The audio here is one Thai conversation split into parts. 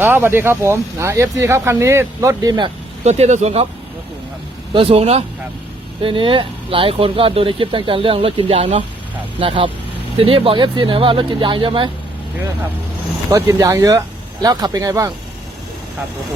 ครับสวัสดีครับผมนะเอฟซีครับคันนี้รถดีแม็กตัวเตี้ยตัวสูงครับ รถสูงครับ ตัวสูงเนาะครับ ทีนี้หลายคนก็ดูในคลิปตั้งแต่เรื่องรถกินยางเนาะครับ นะครับ ทีนี้บอกเอฟซีหน่อยว่ารถกินยางเยอะไหมเยอะครับ รถกินยางเยอะ แล้วขับเป็นไงบ้างครับโอ้โห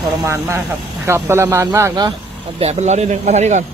ทรมานมากครับ ขับทรมานมากเนาะแดดมันร้อนนิดนึงมาทางนี้ก่อน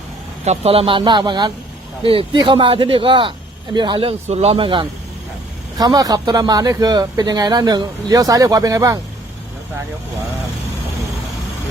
ขับทรมานมากว่างั้นครับนี่ที่เข้ามาที่นี่ก็มีปัญหาเรื่องสุดร้อนเหมือนกันครับคำว่าขับทรมานนี่คือเป็นยังไงนะหนึ่งเลี้ยวซ้ายเลี้ยวขวาเป็นไงบ้างแล้ว ซ้ายเลี้ยวขวาครับโอ้โห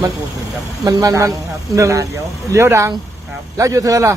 มันพูดถึงครับมันมันมันดังครับหนึ่งเวลาเลี้ยวเลี้ยวดัง ครับแล้วยูเทิร์นล่ะ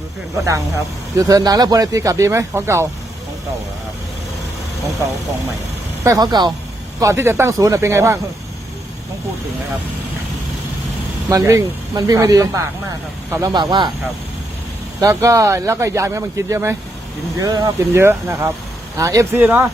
ดูเพื่อนก็ดังครับยูเทิร์นดังแล้วพลไอตีกลับดีไหมของเก่าของเก่าเหรอครับของเก่าของใหม่ไปของเก่า ก่อนที่จะตั้งศูนย์น่ะเป็นไงบ้าง ต้องพูดถึงนะครับมันวิ่งมันวิ่งไม่ดีลำบากมากครับขับลำบากมากครับ แล้วก็แล้วก็ยายไหมมันกินเยอะไหมกินเยอะครับกินเยอะนะครับอ่าเอฟซีเนาะ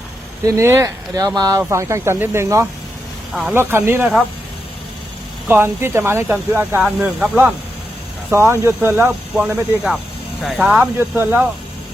ทีนี้เดี๋ยวมาฟังช่างจันนิดนึงเนาะ อ่ารถคันนี้นะครับ ก่อนที่จะมาช่างจันคืออาการหนึ่งครับร่อนครับ สองหยุดเทิร์นแล้วพวงเลยไม่ตีกลับใช่สามหยุดเทิร์นแล้ว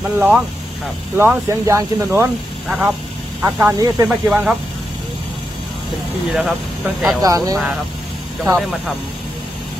มันร้องครับร้องเสียงยางชินถนนนะครับ อาการนี้เป็นมากี่วันครับ เป็นปีแล้วครับ ตั้งแต่อาอการอกรนี้ถมาครับยังครับไม่ได้มาท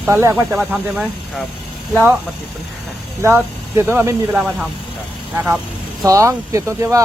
ตอนแรกว่าจะมาทำใช่ไหมำครับแล้วมาติดปัญหาแล้วติดตรงว่าไม่มีเวลามาทำครับนะครับสองติดตรงที่ว่า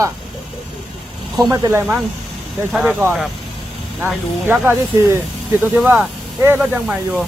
คงไม่เป็นไรมั้งเดี๋ยวใช้ไปก่อน ครับ นะไม่รู้ไง แล้วก็ที่สี่ติดตรงที่ว่า เอ๊ะรถยังใหม่อยู่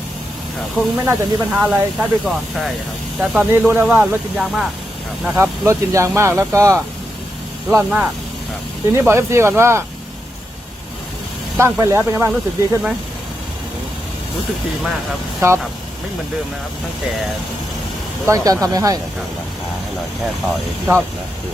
ครับ คงไม่น่าจะมีปัญหาอะไรใช้ไปก่อน ใช่ครับ แต่ตอนนี้รู้แล้วว่ารถกินยางมากครับ นะครับรถกินยางมากแล้วก็ร่อนมาก ครับ ทีนี้บอกเอฟซีก่อนว่า ตั้งไปแล้วเป็นไงบ้างรู้สึกดีขึ้นไหม รู้สึกดีมากครับครับ ไม่เหมือนเดิมนะครับ ตั้งแต่ตั้งใจทำให้ให้ ครับราคาให้หน่อยแค่ต่อเองครับ นะคือ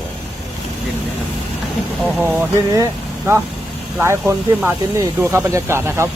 เย็นนะครับ โอ้โหทีนี้เนาะ หลายคนที่มาที่นี่ดูครับบรรยากาศนะครับ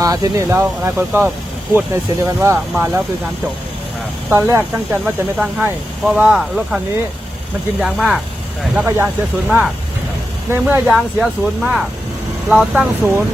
มาที่นี่แล้วหลายคนก็พูดในเสียงเดียวกันว่ามาแล้วคืองานจบครับตอนแรกตั้งใจว่าจะไม่ตั้งให้ เพราะว่ารถคันนี้มันกินยางมาก ใช่ แล้วก็ยางเสียศูนย์มากครับในเมื่อยางเสียศูนย์มาก เราตั้งศูนย์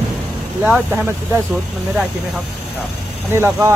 แล้วจะให้มันได้ศูนย์มันไม่ได้จริงไหมครับ ครับอันนี้เราก็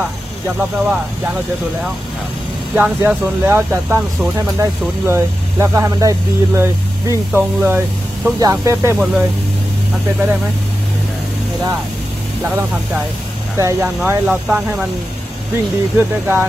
ยอมรับแล้วว่ายางเราเสียศูนย์แล้ว ครับยางเสียศูนย์แล้วจะตั้งศูนย์ให้มันได้ศูนย์เลย แล้วก็ให้มันได้ดีเลย วิ่งตรงเลย ทุกอย่างเป๊ะๆหมดเลย มันเป็นไปได้ไหมไม่ได้ เราก็ต้องทำใจ แต่อย่างน้อยเราตั้งให้มันวิ่งดีขึ้นด้วยการ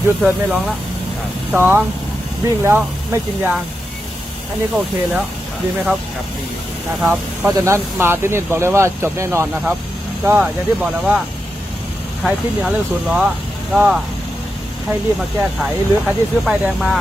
หยุดเทิร์นไม่ร้องแล้วครับสองวิ่งแล้วไม่กินยาง อันนี้ก็โอเคแล้ว ดีไหมครับ ครับดีนะครับ เพราะฉะนั้นมาที่นี่บอกเลยว่าจบแน่นอนนะครับ ก็อย่างที่บอกแล้วว่า ใครที่มีปัญหาเรื่องศูนย์ล้อ ก็ให้รีบมาแก้ไข หรือใครที่ซื้อป้ายแดงมา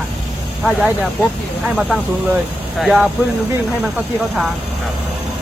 ถ้าย้ายเนี่ยปุ๊บให้มาตั้งศูนย์เลย อย่าเพึ่งวิ่งให้มันเข้าที่เข้าทางครับ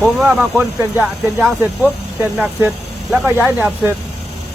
ผมว่าบางคนเปลี่ยนยาเปลี่ยนยางเสร็จปุ๊บเปลี่ยนแม็กเสร็จ แล้วก็ย้ายแหนบเสร็จ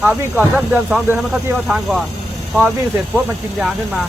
เอาวิ่งก่อนสักเดือนสองเดือนให้มันเข้าที่เข้าทางก่อน พอวิ่งเสร็จปุ๊บมันกินยางขึ้นมา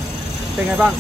เป็นไงบ้าง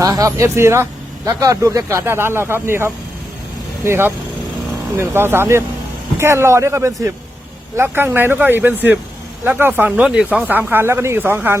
นะครับ FC เนะ แล้วก็ดูบรรยากาศด้านร้านเราครับนี่ครับ นี่ครับหนึ่งสองสามนี่แค่รอนี่ก็เป็นสิบแล้วข้างในนู้นก็อีกเป็นสิบแล้วก็ฝั่งโน้นอีกสองสามคัน แล้วก็นี่อีกสองคัน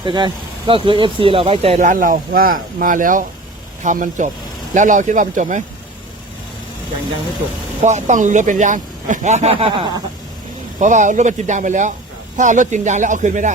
เป็นไง ก็คือ FC เราไว้ใจร้านเราว่ามาแล้วทำมันจบ แล้วเราคิดว่ามันจบไหมยังยังไม่จบ เพราะต้องรถเป็นยาง เพราะว่ารถมันจินยางไปแล้ว ถ้ารถจินยางแล้วเอาคืนไม่ได้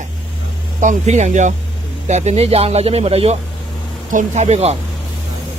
ต้องทิ้งอย่างเดียว แต่ทีนี้ยางเราจะไม่หมดอายุ ทนใช้ไปก่อน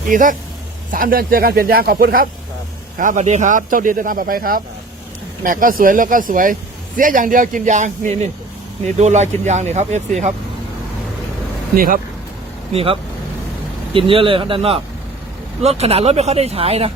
อีกสักสามเดือนเจอกันเปลี่ยนยางขอบคุณครับ ครับครับสวัสดีครับโชคดีเดินทางปลอดภัยครับ แม็กก็สวยรถก็สวย เสียอย่างเดียวกินยางนี่นี่นี่ดูรอยกินยางนี่ครับ FC ครับ นี่ครับ นี่ครับ กินเยอะเลยครับด้านนอก รถขนาดรถไม่ค่อยได้ใช้นะ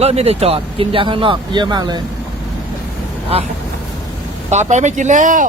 รถไม่ได้จอดกินยางข้างนอก เยอะมากเลยอะต่อไปไม่กินแล้ว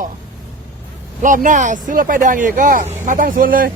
รอบหน้าซื้อรถไปแดงอีกก็ มาตั้งศูนเลย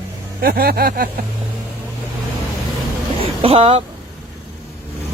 ครับ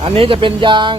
อันนี้จะเป็นยาง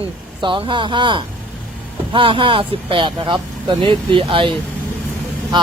255 5518นะครับ ตัวนี้ DI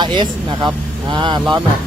RS นะครับ อ่าล้อแม็ก